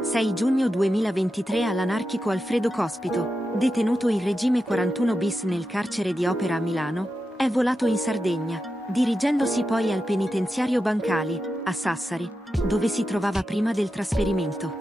6 giugno 2023 all'anarchico Alfredo Cospito, detenuto in regime 41 bis nel carcere di Opera a Milano, è volato in Sardegna, dirigendosi poi al penitenziario Bancali, a Sassari, dove si trovava prima del trasferimento.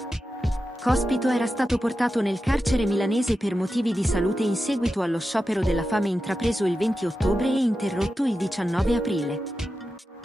Cospito era stato portato nel carcere milanese per motivi di salute in seguito allo sciopero della fame intrapreso il 20 ottobre e interrotto il 19 aprile.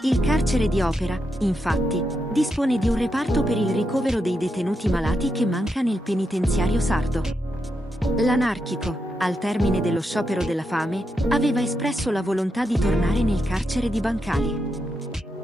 Il carcere di Opera, infatti, dispone di un reparto per il ricovero dei detenuti malati che manca nel penitenziario sardo. L'anarchico, al termine dello sciopero della fame, aveva espresso la volontà di tornare nel carcere di Bancali.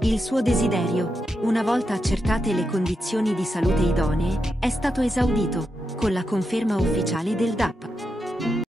Il suo desiderio, una volta accertate le condizioni di salute idonee, è stato esaudito, con la conferma ufficiale del DAP.